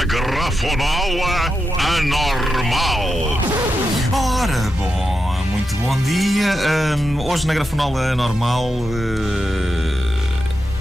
a grafonola anormal. Ora, bom, muito bom dia. Hum, hoje na Grafonola Normal, uh,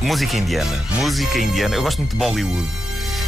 música indiana. Música indiana. Eu gosto muito de Bollywood.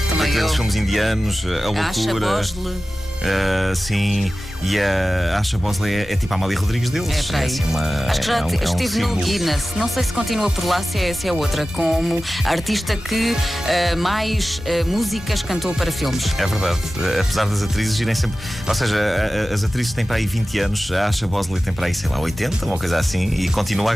Também Daqueles filmes indianos, a Acha loucura. Bosle. Uh, sim, e a Asha Bosley é, é tipo a Amália Rodrigues deles. É para aí. assim uma- Acho que já é um- te- é um estive no. Guinness. Não sei se continua por lá, se é, se é outra, como artista que ah, mais ah, músicas cantou para filmes. É verdade, Uh, apesar das atrizes irem sempre. Ou seja, a- a- as atrizes têm para aí 20 anos, a Asha Bosley tem para aí, sei lá, 80, uma coisa assim, e continua a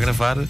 gravar uh,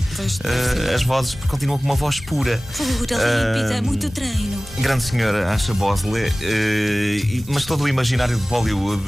as vozes, porque continua com uma voz pura. Pura, límpida, muito treino. Grande senhora Asha Bosley, eh, mas todo o imaginário de Bollywood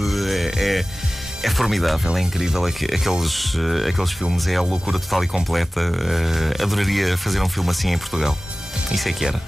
é, é, formidável, é incrível. Aque- Aqueles, eh, aqueles filmes é a loucura total e completa. Eh, adoraria fazer um filme assim em Portugal. Isso é que era.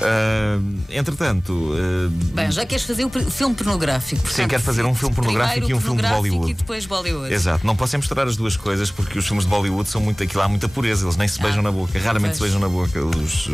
Ah, entretanto, eh, Bem, já queres fazer o filme pornográfico. portanto, quero fazer um filme pornográfico e um filme de Bollywood. E depois Bollywood. Exato, não posso misturar as duas coisas porque os filmes de Bollywood são muito aquilo, há muita pureza, eles nem se beijam Ah, na boca, raramente pois. se beijam na boca os,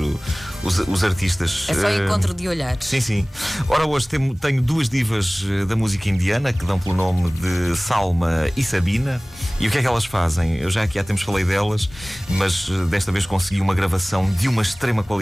os, os artistas. É só Eh, encontro de olhares. Sim, sim. Ora, hoje temo- tenho duas divas da música indiana que dão pelo nome de Salma e Sabina. E o que é que elas fazem? Eu já aqui há tempos falei delas, mas desta vez consegui uma gravação de uma extrema qualidade.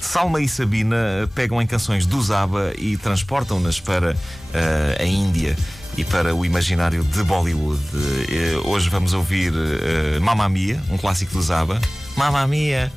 Salma e Sabina eh, pegam em canções do Zaba e transportam-nas para eh, a Índia e para o imaginário de Bollywood. Eh, hoje vamos ouvir eh, Mamma Mia, um clássico do Zaba. Mamma Mia,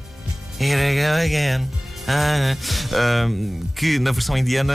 here I go again. Ah, ah, que na versão indiana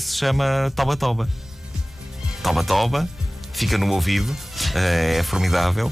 se chama Toba Toba. Toba Toba, fica no ouvido, é formidável.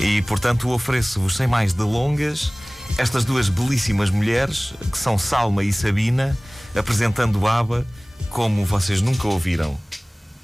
E portanto ofereço-vos, sem mais delongas, estas duas belíssimas mulheres, que são Salma e Sabina, apresentando ABBA como vocês nunca ouviram.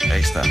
Aí está.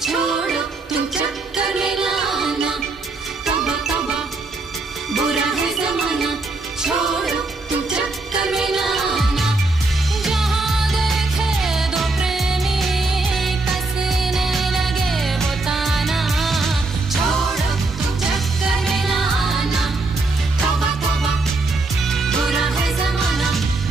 true.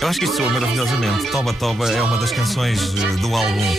Eu acho que isto soa maravilhosamente. Toba Toba é uma das canções eh, do álbum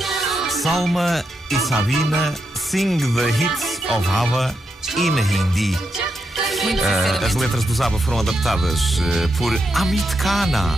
Salma e Sabina Sing the Hits of ABBA in Hindi. Ah, as letras do Zaba foram adaptadas eh, por Amit Khanna,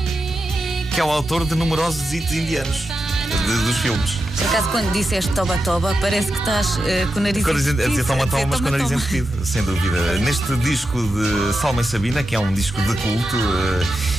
que é o autor de numerosos hits indianos de- dos filmes. Por acaso, quando disseste toba toba, parece que estás eh, com o nariz Com o nariz en- a dizer toma a toma, mas com o nariz entupido, sem dúvida. Neste disco de Salma e Sabina, que é um disco de culto,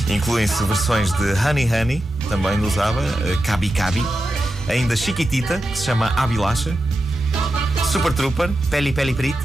eh, incluem-se versões de Honey Honey, também do Zaba, eh, Kabi Kabi, ainda Chiquitita, que se chama Abilasha, Super Trooper, Peli Peli Prit,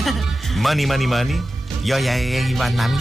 Money Money Money, Yoya Ivanami,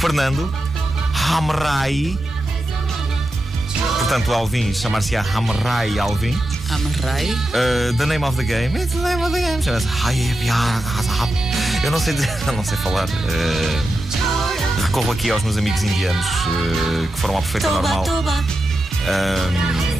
Fernando, Hamrai. Portanto, Alvin chamar-se-á Hamrai Alvin. Amarrai. Uh, the name of the game. It's the name of the game. Chama-se. Eu não sei, não sei falar. eh, recorro aqui aos meus amigos indianos eh, que foram à perfeita normal. Um,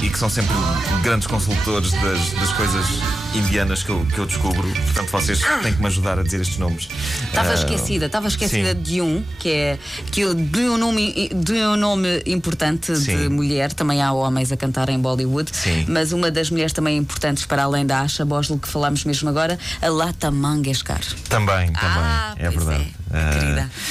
e, e que são sempre grandes consultores das, das coisas indianas que eu, que eu descubro. Portanto, vocês têm que me ajudar a dizer estes nomes. Estava Ah, esquecida, estava esquecida sim. de um, que é que de um nome, de um nome importante Sim. de mulher, também há homens a cantar em Bollywood, Sim. mas uma das mulheres também importantes para além da Asha Boslo que falámos mesmo agora, a Lata Mangeshkar. Também, também. Ah, é verdade. é, Ah, querida.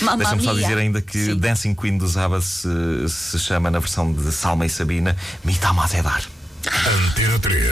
Mamma Deixa-me só dizer ainda que Sim. Dancing Queen do Zaba se, se chama na versão de Salma e Sabina Mita Mazedar. Antena 3.